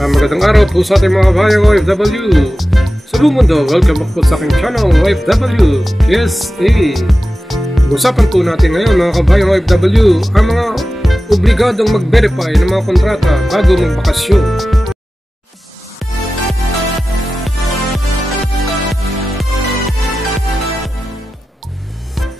Ah, magandang araw po sa ating mga bayang OFW sa buong mundo. Welcome back po sa aking channel OFW PSA. Usapan po natin ngayon mga kabayang OFW ang mga obligadong mag-verify ng mga kontrata bago magbakasyon.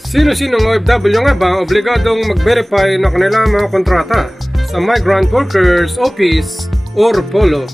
Sino-sinong OFW nga ba obligadong mag-verify ng kanilang mga kontrata sa Migrant Workers Office or POLO.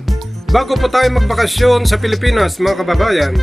Bago po tayo magbakasyon sa Pilipinas mga kababayan,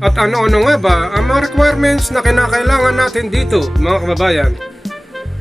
at ano-ano nga ba ang mga requirements na kinakailangan natin dito mga kababayan?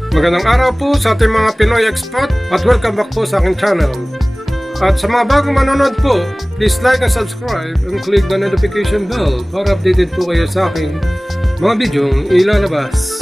Magandang araw po sa ating mga Pinoy expat at welcome back po sa aking channel. At sa mga bagong manonood po, please like and subscribe and click the notification bell para updated po kayo sa aking mga bidyong ilalabas.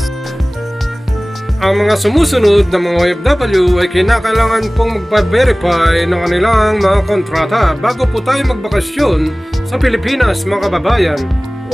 Ang mga sumusunod na mga OFW ay kinakailangan pong magpa-verify ng kanilang mga kontrata bago po tayo magbakasyon sa Pilipinas mga kababayan.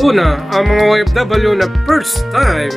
Una, ang mga OFW na first time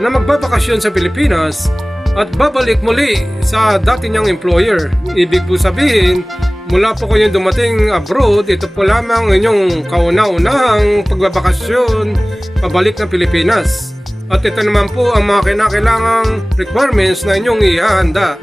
na magbabakasyon sa Pilipinas at babalik muli sa dati niyang employer. Ibig po sabihin, mula po kayong dumating abroad, ito po lamang inyong kauna-unahang pagbabakasyon pabalik ng Pilipinas. At ito naman po ang mga kinakailangang requirements na inyong ihahanda.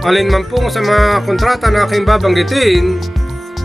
Alin man po sa mga kontrata na aking babanggitin,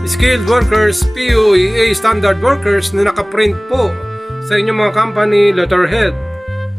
skilled workers, POEA standard workers na nakaprint po sa inyong mga company letterhead.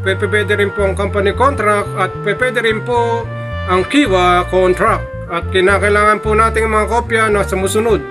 Pwede rin po ang company contract at pwede rin po ang Kiwa contract. At kinakailangan po natin mga kopya na sumusunod.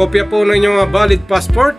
Kopya po ng inyong valid passport,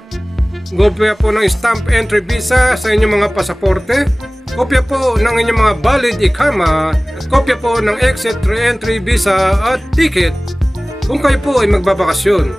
kopya po ng stamp entry visa sa inyong mga pasaporte, kopya po ng inyong mga valid ikama, kopya po ng exit re-entry visa at ticket kung kayo po ay magbabakasyon.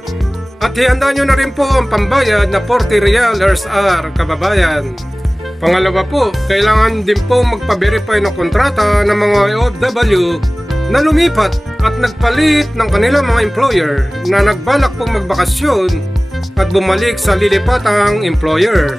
At ihanda nyo na rin po ang pambayad na 40 real RSR kababayan. Pangalawa po, kailangan din po magpa-verify ng kontrata ng mga OFW na lumipat at nagpalit ng kanilang mga employer na nagbalak pong magbakasyon at bumalik sa lilipatang employer.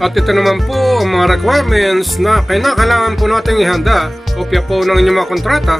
At ito naman po ang mga requirements na kailangan po nating ihanda. Kopya po ng inyong mga kontrata,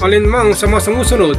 alinmang sa mga sumusunod.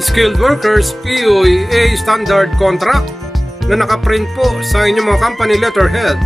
Skilled Workers POEA Standard Contract na nakaprint po sa inyong mga company letterhead,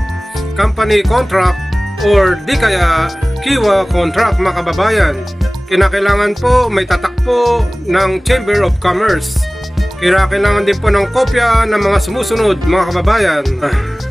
company contract, or di kaya Kiwa contract mga kababayan. Kinakailangan po may tatak po ng Chamber of Commerce kaya kailangan din po ng kopya ng mga sumusunod mga kababayan.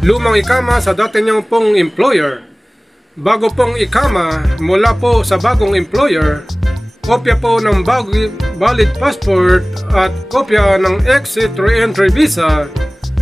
Lumang ikama sa dati niyong pong employer. Bago pong ikama mula po sa bagong employer, kopya po ng bago, valid passport at kopya ng exit re-entry visa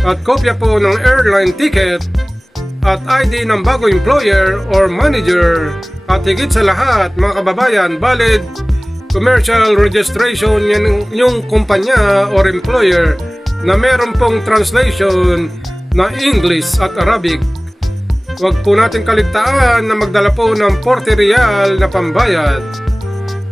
at kopya po ng airline ticket at ID ng bago employer or manager at higit sa lahat mga kababayan valid commercial registration yan yung kumpanya or employer na meron pong translation na English at Arabic. Huwag po natin kaligtaan na magdala po ng 40 real na pambayad.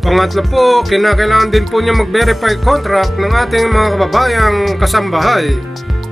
Pangatlo po, kinakailangan din po niya mag-verify contract ng ating mga kababayang kasambahay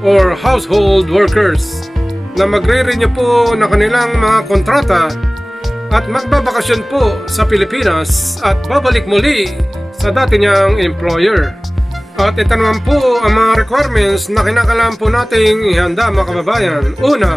or household workers na magre-renew po na kanilang mga kontrata at magbabakasyon po sa Pilipinas at babalik muli sa dati niyang employer. At ito po ang mga requirements na kinakailangan po nating ihanda mga kababayan. Una,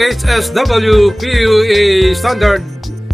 HSW PUA Standard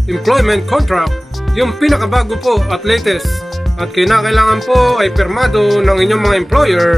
Employment Contract, yung pinakabago po at latest. At kinakailangan po ay pirmado ng inyong mga employer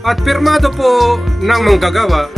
at pirmado po ng manggagawa.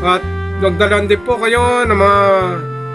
At nagdalan din po kayo ng mga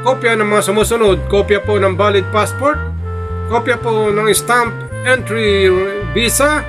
kopya ng mga sumusunod, kopya po ng valid passport, kopya po ng stamp entry visa,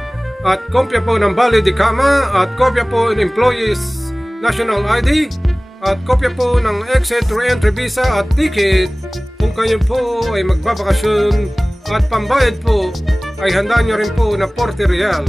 at kopya po ng valid ikama, at kopya po ng employees national ID, at kopya po ng exit re-entry visa at ticket. Kung kayo po ay magbabakasyon at pambayad po ay handa nyo rin po na 40 real.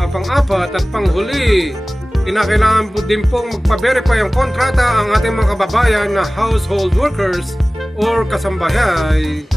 Ang pang-apat at panghuli Kinakailangan po din pong magpa-verify ang kontrata ang ating mga kababayan na household workers or kasambahay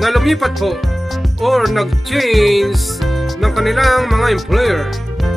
na lumipat po or nag-change ng kanilang mga employer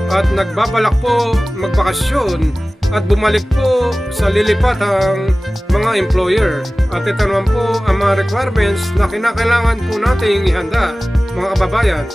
at nagbabalak po magbakasyon at bumalik po sa lilipatang mga employer. At ito po ang mga requirements na kinakailangan po nating ihanda mga kababayan.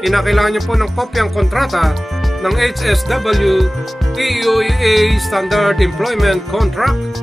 kinakailangan nyo po ng kopyang kontrata ng HSW TUEA Standard Employment Contract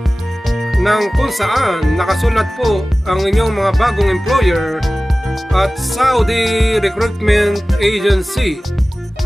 ng kung saan nakasulat po ang inyong mga bagong employer at Saudi Recruitment Agency.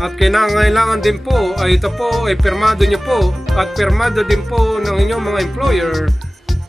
At kinakailangan din po ay ito po ay pirmado nyo po at pirmado din po ng inyong mga employer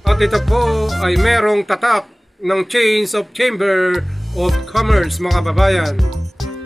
at ito po ay merong tatak ng Chains of Chamber of Commerce mga kababayan.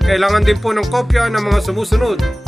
Kailangan din po ng kopya ng mga sumusunod.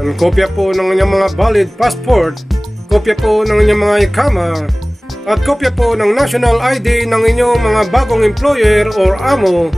Ang kopya po ng inyong mga valid passport, kopya po ng inyong mga ikama, at kopya po ng national ID ng inyong mga bagong employer or amo,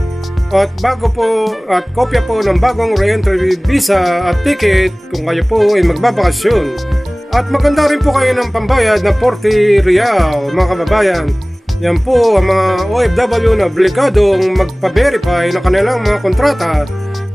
at bago po at kopya po ng bagong re-entry visa at ticket kung kayo po ay magbabakasyon. At maganda rin po kayo ng pambayad na 40 real mga kababayan. Yan po ang mga OFW na obligadong magpa-verify ng kanilang mga kontrata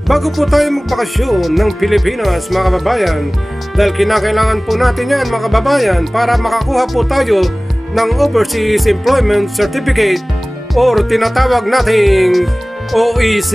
bago po tayo magbakasyon ng Pilipinas mga kababayan. Dahil kinakailangan po natin yan mga kababayan para makakuha po tayo ng Overseas Employment Certificate or tinatawag nating OEC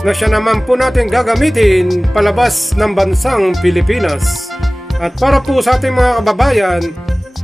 na siya naman po natin gagamitin palabas ng bansang Pilipinas. At para po sa ating mga kababayan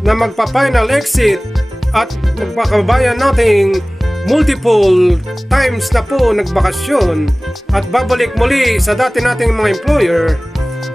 na magpa-final exit at magpakababayan nating multiple times na po nagbakasyon at babalik muli sa dati nating mga employer,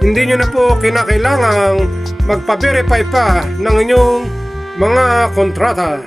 hindi nyo na po kinakailangang magpa-verify pa ng inyong mga kontrata.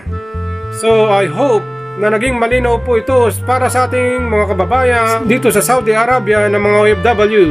So I hope na naging malinaw po ito para sa ating mga kababayan dito sa Saudi Arabia ng mga OFW.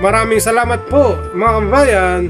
Maraming salamat po mga kababayan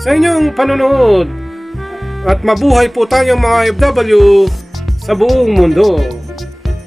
sa inyong panonood at mabuhay po tayong mga OFW sa buong mundo.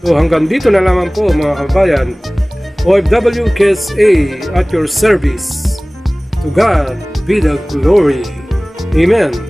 So hanggang dito na lamang po mga kababayan. OFW KSA at your service. To God be the glory. Amen.